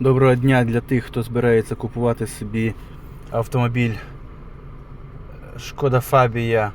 Доброго дня для тих, хто збирається купувати собі автомобіль Шкода Фабія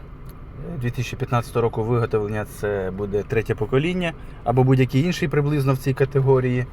2015 року виготовлення. Це буде третє покоління, або будь-який інший приблизно в цій категорії,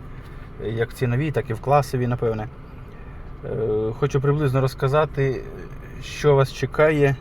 як в ціновій, так і в класовій, напевне. Е, Хочу приблизно розказати, що вас чекає.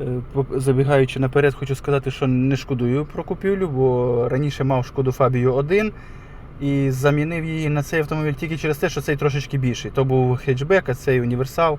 Е, Забігаючи наперед, хочу сказати, що не шкодую про купівлю, бо раніше мав шкоду Фабію 1 і замінив її на цей автомобіль тільки через те, що цей трошечки більший. То був хетчбек, а цей універсал.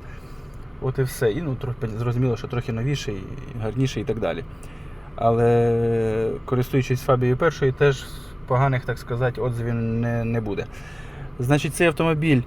От і все. І ну, трохи зрозуміло, що трохи новіший, гарніший і так далі. Але користуючись Фабією першою, теж поганих, так сказати, отзивів не, не буде. Значить, цей автомобіль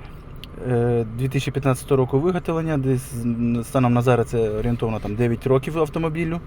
е, 2015 року виготовлення, десь станом на зараз це орієнтовно там, 9 років автомобілю.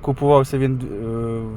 Купувався він е,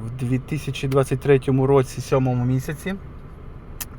в 2023 році, 7 місяці.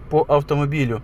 По автомобілю,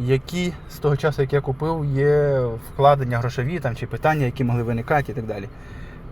які з того часу, як я купив, є вкладення грошові там, чи питання, які могли виникати і так далі.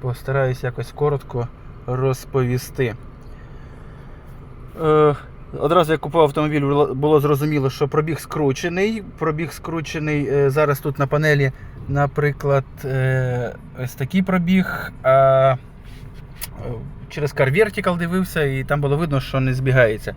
Постараюсь якось коротко розповісти. Е, Одразу як купував автомобіль, було- зрозуміло, що пробіг скручений. Пробіг скручений е, зараз тут на панелі, наприклад, ось такий пробіг. Через Car Vertical дивився, і там було видно, що не збігається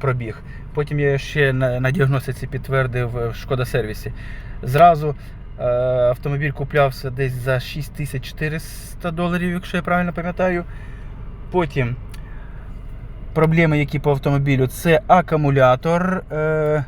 пробіг. Потім я ще на, на діагностиці підтвердив е, в Шкода сервісі. Зразу е, автомобіль куплявся десь за 6400 доларів, якщо я правильно пам'ятаю. Потім проблеми, які по автомобілю, це акумулятор. Е,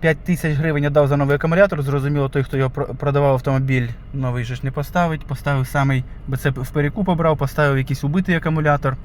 5 тисяч гривень я дав за новий акумулятор. Зрозуміло, той, хто його продавав автомобіль, новий же ж не поставить. Поставив самий, бо це в перекуп обрав, поставив якийсь убитий акумулятор.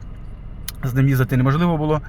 З ним їздити неможливо було.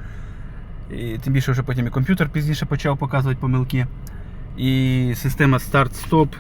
І тим більше вже потім і комп'ютер пізніше почав показувати помилки. І система старт-стоп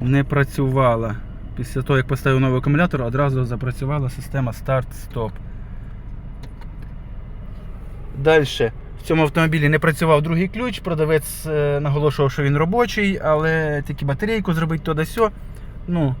не працювала. Після того, як поставив новий акумулятор, одразу запрацювала система старт-стоп. Далі. В цьому автомобілі не працював другий ключ. Продавець е, наголошував, що він робочий, але тільки батарейку зробити то да сьо. Ну,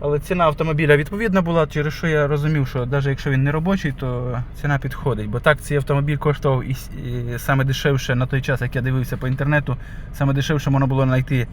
але ціна автомобіля відповідна була, через що я розумів, що навіть якщо він не робочий, то ціна підходить. Бо так цей автомобіль коштував і, і саме дешевше на той час, як я дивився по інтернету, саме дешевше можна було знайти,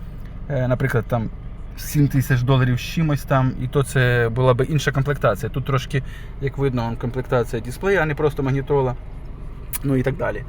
е, наприклад, там 7 тисяч доларів з чимось там, і то це була б інша комплектація. Тут трошки, як видно, комплектація дисплея, а не просто магнітола. Ну і так далі.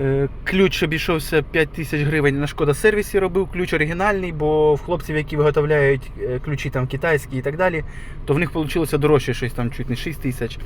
Е, Ключ обійшовся 5 тисяч гривень на шкода сервісі робив. Ключ оригінальний, бо в хлопців, які виготовляють е, ключі там китайські і так далі, то в них вийшло дорожче щось там чуть не 6 тисяч.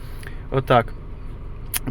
Отак.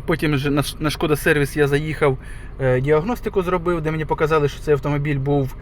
Потім на, шкода сервіс я заїхав, е, діагностику зробив, де мені показали, що цей автомобіль був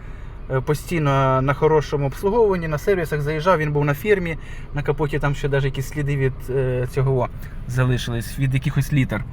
постійно на хорошому обслуговуванні, на сервісах заїжджав, він був на фірмі, на капоті там ще навіть якісь сліди від е, цього залишились, від якихось літер.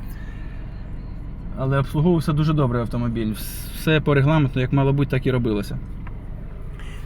Але обслуговувався дуже добре автомобіль. Все по регламенту, як мало бути, так і робилося.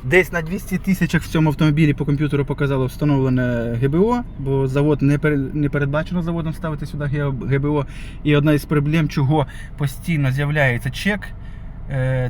Десь на 200 тисячах в цьому автомобілі по комп'ютеру показало встановлене ГБО, бо завод не, передбачено заводом ставити сюди ГБО. І одна із проблем, чого постійно з'являється чек, е,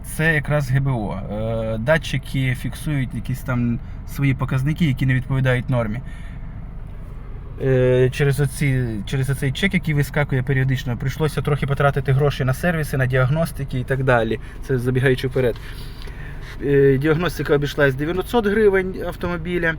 це якраз ГБО. Е, Датчики фіксують якісь там свої показники, які не відповідають нормі. Е, Через, оці, через оцей чек, який вискакує періодично, прийшлося трохи потратити гроші на сервіси, на діагностики і так далі. Це забігаючи вперед. Е, Діагностика обійшлась 900 гривень автомобіля.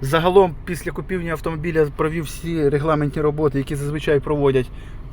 Загалом, після купівні автомобіля провів всі регламентні роботи, які зазвичай проводять.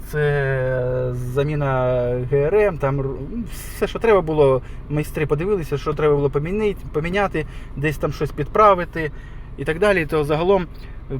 Це заміна ГРМ, там все, що треба було, майстри подивилися, що треба було поміняти, десь там щось підправити і так далі. То загалом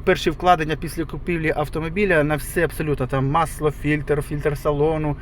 перші вкладення після купівлі автомобіля на все абсолютно там масло, фільтр, фільтр салону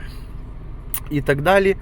і так далі.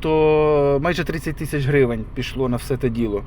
То майже 30 тисяч гривень пішло на все те діло.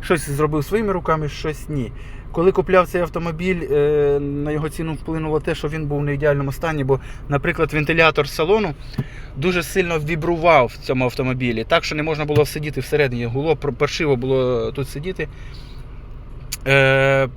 Щось зробив своїми руками, щось ні. Коли купляв цей автомобіль, е, на його ціну вплинуло те, що він був в ідеальному стані, бо, наприклад, вентилятор салону дуже сильно вібрував в цьому автомобілі, так що не можна було сидіти всередині. Гуло паршиво було тут сидіти. Е,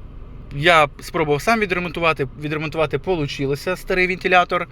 я спробував сам відремонтувати. Відремонтувати вийшло старий вентилятор.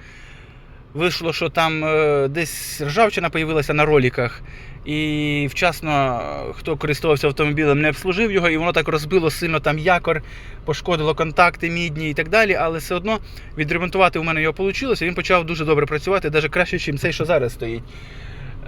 вийшло, що там е, десь ржавчина появилася на роліках. І вчасно е, хто користувався автомобілем, не обслужив його, і воно так розбило сильно там якор, пошкодило контакти мідні і так далі. Але все одно відремонтувати у мене його вийшло. Він почав дуже добре працювати, навіть краще, ніж цей, що зараз стоїть.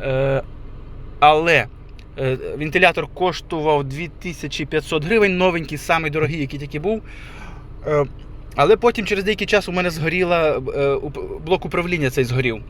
Е, але е, вентилятор коштував 2500 гривень, новенький, самий дорогий, який тільки був. Е, але потім через деякий час у мене згоріла е, блок управління цей згорів.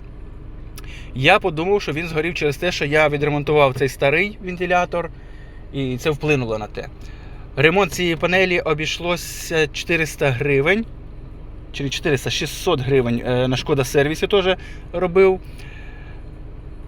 Я подумав, що він згорів через те, що я відремонтував цей старий вентилятор, і це вплинуло на те. Ремонт цієї панелі обійшлося 400 гривень. Чи 400, 600 гривень е, на шкода сервісі теж робив.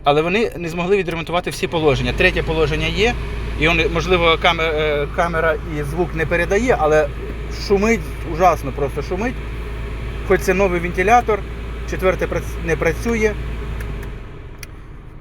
Але вони не змогли відремонтувати всі положення. Третє положення є, і вони, можливо, е, камера і звук не передає, але шумить ужасно, просто шумить. Хоч це новий вентилятор, четверте не працює.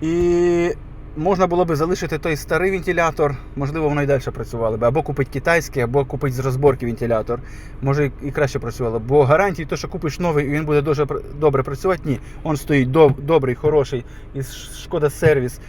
І можна було би залишити той старий вентилятор, можливо, воно і далі працювало би. Або купити китайський, або купити з розборки вентилятор. Може і краще працювало. Бо гарантії, то, що купиш новий і він буде дуже добре працювати, ні. Він стоїть доб- добрий, хороший, із шкода сервіс.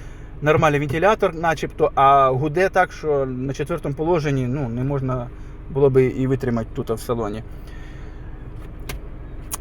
Нормальний вентилятор, начебто, а гуде так, що на четвертому положенні ну, не можна було би і витримати тут в салоні.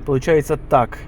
Получається так.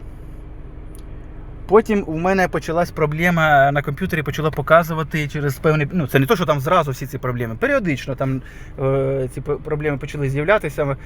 Потім у мене почалась проблема на комп'ютері, почало показувати через певний. Ну, це не то, що там зразу всі ці проблеми. Періодично там е, ці проблеми почали з'являтися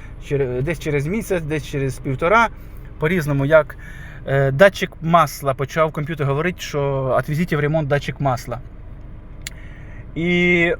десь через місяць, десь через півтора. По-різному, як е, датчик масла почав комп'ютер говорити, що відвезіть в ремонт датчик масла. І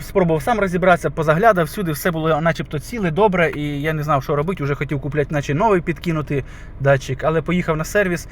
спробував сам розібратися, позаглядав всюди, все було начебто ціле, добре, і я не знав, що робити. Вже хотів купляти, наче новий підкинути датчик, але поїхав на сервіс.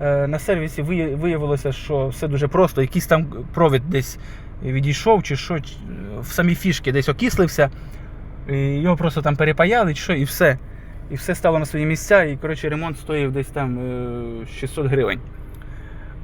Е, На сервісі виявилося, що все дуже просто. Якийсь там провід десь відійшов, чи що, в самій фішки десь окислився. І його просто там перепаяли, чи що, і все. І все стало на свої місця. І коротше, ремонт стоїв десь там е, 600 гривень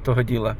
того діла.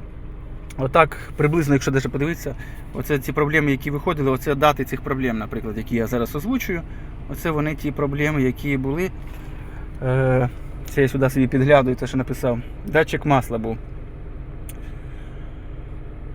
Отак, приблизно, якщо навіть подивитися, оце ці проблеми, які виходили, оце дати цих проблем, наприклад, які я зараз озвучую. Оце вони ті проблеми, які були. Е, це я сюди собі підглядую, те, що написав. Датчик масла був.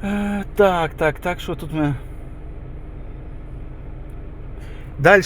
Е, так, так, так, що тут ми. Далі.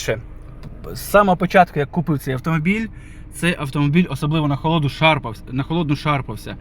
З самого початку, як купив цей автомобіль, цей автомобіль особливо на холоду шарпався, на холодну шарпався.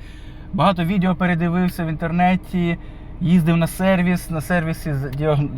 Багато відео передивився в інтернеті, їздив на сервіс, на сервісі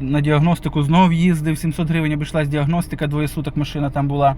на діагностику знов їздив, 700 гривень обійшлась діагностика, двоє суток машина там була.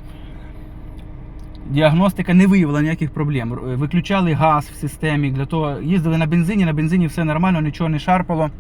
Діагностика не виявила ніяких проблем. Виключали газ в системі, для того їздили на бензині, на бензині все нормально, нічого не шарпало.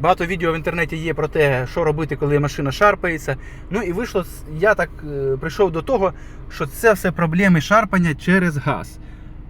Багато відео в інтернеті є про те, що робити, коли машина шарпається. Ну і вийшло, я так е, прийшов до того, що це все проблеми шарпання через газ.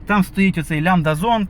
Там стоїть оцей лямбда-зонд,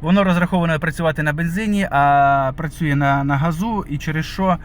воно розраховане працювати на бензині, а працює на, на газу, і через що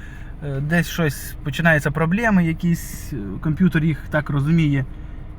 е, десь щось починаються проблеми, якісь е, комп'ютер їх так розуміє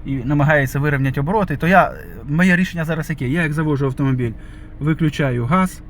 і намагається вирівняти обороти, то я, моє рішення зараз яке? Я як завожу автомобіль, виключаю газ,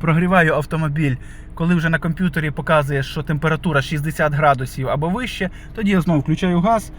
прогріваю автомобіль. Коли вже на комп'ютері показує, що температура 60 градусів або вище, тоді я знову включаю газ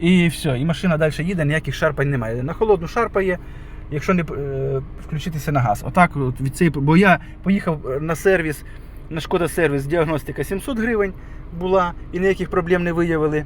і все. І машина далі їде, ніяких шарпань немає. На холодну шарпає, якщо не е, включитися на газ. Отак от від цієї, бо я поїхав на сервіс, на шкода сервіс, діагностика 700 гривень була і ніяких проблем не виявили.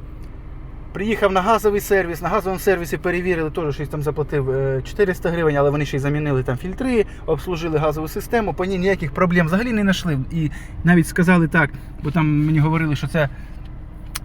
Приїхав на газовий сервіс, на газовому сервісі перевірили, теж щось там заплатив е, 400 гривень, але вони ще й замінили там фільтри, обслужили газову систему, по ній ніяких проблем взагалі не знайшли. І навіть сказали так, бо там мені говорили, що це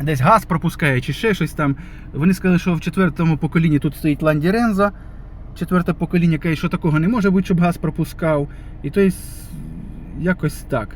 десь газ пропускає чи ще щось там. Вони сказали, що в четвертому поколінні тут стоїть Ланді Рензо, четверте покоління каже, що такого не може бути, щоб газ пропускав. І то якось так.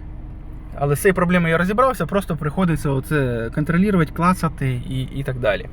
Але з цією проблемою я розібрався, просто приходиться оце контролювати, клацати і, і так далі.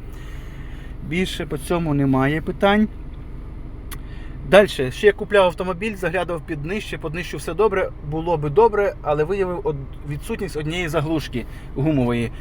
Більше по цьому немає питань. Далі, ще я купляв автомобіль, заглядав під нижче, під нижче все добре, було би добре, але виявив відсутність однієї заглушки гумової.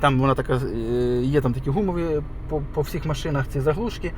Там вона така, е, є там такі гумові по, по всіх машинах ці заглушки.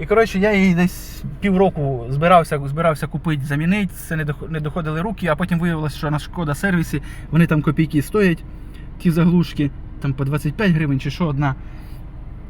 І коротше, я її десь півроку збирався, збирався купити, замінити, це не дох- не доходили руки, а потім виявилося, що на шкода сервісі вони там копійки стоять, ті заглушки, там по 25 гривень чи що одна.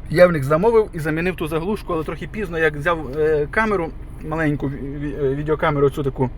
Я в них замовив і замінив ту заглушку, але трохи пізно, як взяв е, камеру, маленьку ві- відеокамеру, цю таку,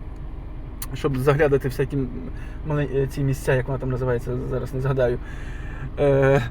щоб заглядати всякі мале- ці місця, як вона там називається, зараз не згадаю. Е,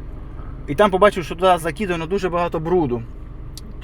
і там побачив, що туди закидано дуже багато бруду.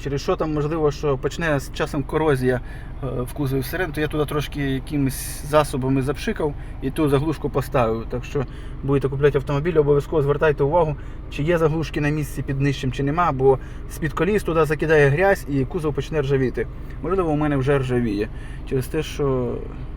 Через що там, можливо, що почне з часом корозія е, в кузові всередину, то я туди трошки якимись засобами запшикав і ту заглушку поставив. Так що будете купляти автомобіль, обов'язково звертайте увагу, чи є заглушки на місці під нижчим, чи нема, бо з-під коліс туди закидає грязь і кузов почне ржавіти. Можливо, у мене вже ржавіє. Через те, що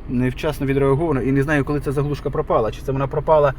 невчасно відреаговано і не знаю, коли ця заглушка пропала. Чи це вона пропала,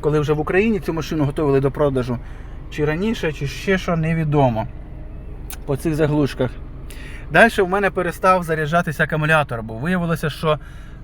коли вже в Україні цю машину готували до продажу, чи раніше, чи ще що, невідомо по цих заглушках. Далі в мене перестав заряджатися акумулятор, бо виявилося, що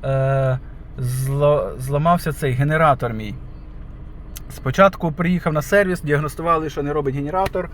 е, зло, зламався цей генератор мій. Спочатку приїхав на сервіс, діагностували, що не робить генератор.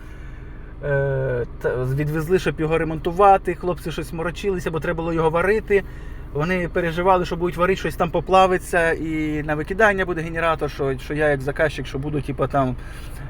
Е, відвезли, щоб його ремонтувати. Хлопці щось морочилися, бо треба було його варити. Вони переживали, що будуть варити, щось там поплавиться, і на викидання буде генератор, що, що я як заказчик, що буду типу, там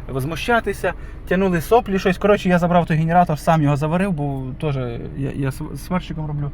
возмущатися. Тянули соплі, щось. Коротше, я забрав той генератор, сам його заварив, бо теж я, я сварщиком роблю.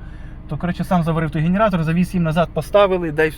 То коротше, сам заварив той генератор, завіз їм назад, поставили, дай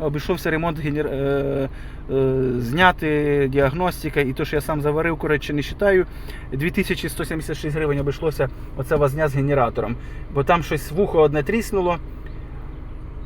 обійшовся ремонт генер... е, е, зняти, діагностика, і то, що я сам заварив, коротше, не вважаю. 2176 гривень обійшлося оце возня з генератором. Бо там щось вухо одне тріснуло.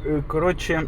Е, Коротше,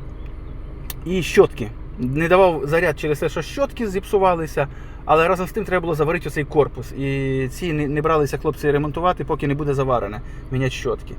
і щотки. Не давав заряд через те, що щотки зіпсувалися, але разом з тим треба було заварити оцей корпус. І ці не, бралися хлопці ремонтувати, поки не буде заварене. Міняти щотки.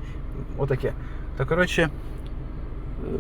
Отаке. То коротше.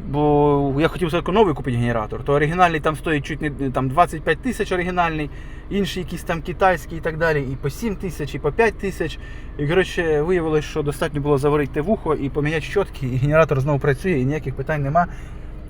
Бо я хотів спочатку новий купити генератор, то оригінальний там стоїть чуть не там 25 тисяч оригінальний, інший якийсь там китайський і так далі, і по 7 тисяч, і по 5 тисяч. І коротше, виявилось, що достатньо було заварити вухо і поміняти щотки, і генератор знову працює, і ніяких питань нема.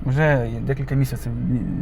Вже декілька місяців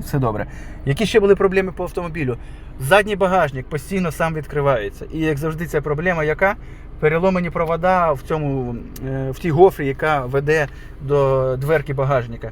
все добре. Які ще були проблеми по автомобілю? Задній багажник постійно сам відкривається. І як завжди, ця проблема, яка переломані провода в цьому е, в тій гофрі, яка веде до дверки багажника.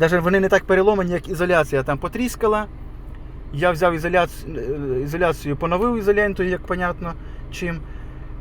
Навіть вони не так переломані, як ізоляція там потріскала. Я взяв ізоляцію, е, ізоляцію поновив ізолентою, як понятно чим.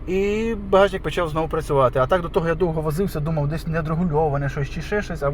І багажник почав знову працювати. А так до того я довго возився, думав, десь недрегульоване щось чи ще щось, а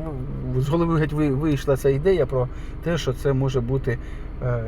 з голови геть вийшла ця ідея про те, що це може бути е,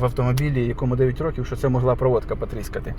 в- автомобілі, якому 9 років, що це могла проводка потріскати.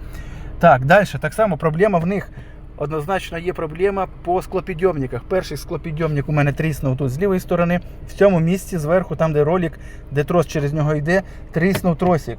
Так, далі. Так само проблема в них. Однозначно є проблема по склопідйомниках. Перший склопідйомник у мене тріснув тут з лівої сторони. В цьому місці зверху, там де ролик, де трос через нього йде, тріснув тросик.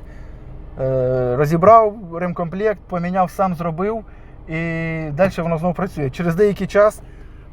Е, розібрав ремкомплект, поміняв, сам зробив, і далі воно знову працює. Через деякий час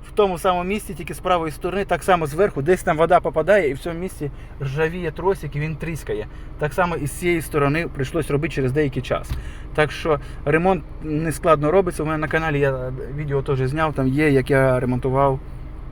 в тому самому місці, тільки з правої сторони, так само зверху, десь там вода попадає, і в цьому місці ржавіє тросик і він тріскає. Так само і з цієї сторони прийшлось робити через деякий час. Так що ремонт не складно робиться. У мене на каналі я відео теж зняв, там є, як я ремонтував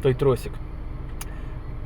той тросик.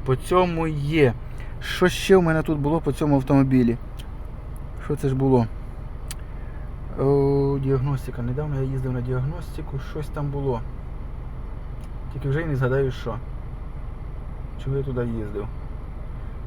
По цьому є. Що ще в мене тут було по цьому автомобілі? Що це ж було? О, діагностика. Недавно я їздив на діагностику, щось там було. Тільки вже і не згадаю, що. Чому я туди їздив.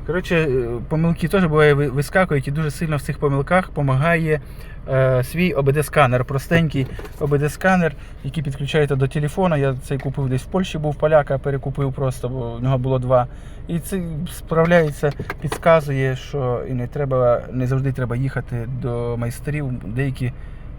Коротше, е, помилки теж буває ви- вискакують і дуже сильно в цих помилках допомагає е, свій ОБД-сканер. Простенький ОБД-сканер, який підключаєте до телефона. Я цей купив десь в Польщі, був поляка, перекупив просто, бо в нього було два. І це справляється, підказує, що і не треба, не завжди треба їхати до майстрів. Деякі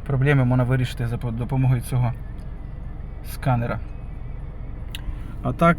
проблеми можна вирішити за допомогою цього сканера. А так,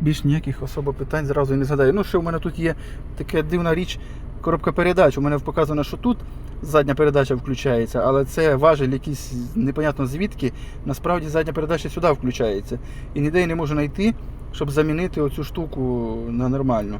більш ніяких особо питань зразу і не згадаю. Ну, ще в мене тут є така дивна річ, коробка передач. У мене показано, що тут задня передача включається, але це важель якийсь непонятно звідки. Насправді задня передача сюди включається. І ніде я не можу знайти, щоб замінити оцю штуку на нормальну.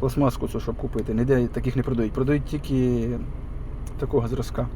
Пластмаску цю, щоб купити. Ніде таких не продають. Продають тільки такого зразка.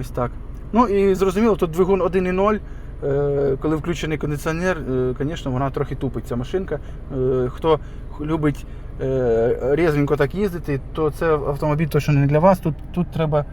Ось так. Ну і зрозуміло, тут двигун 1.0. Е, Коли включений кондиціонер, е, звісно, вона трохи тупить ця машинка. Е, Хто любить е, різненько так їздити, то це автомобіль точно не для вас. Тут, тут треба.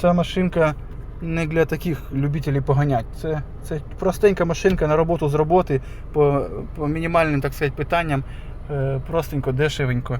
Ця машинка не для таких любителів поганять. Це, це простенька машинка на роботу з роботи по, по мінімальним так сказати, питанням. Е, Простенько, дешевенько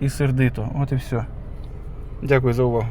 і сердито. От і все. Дякую за увагу.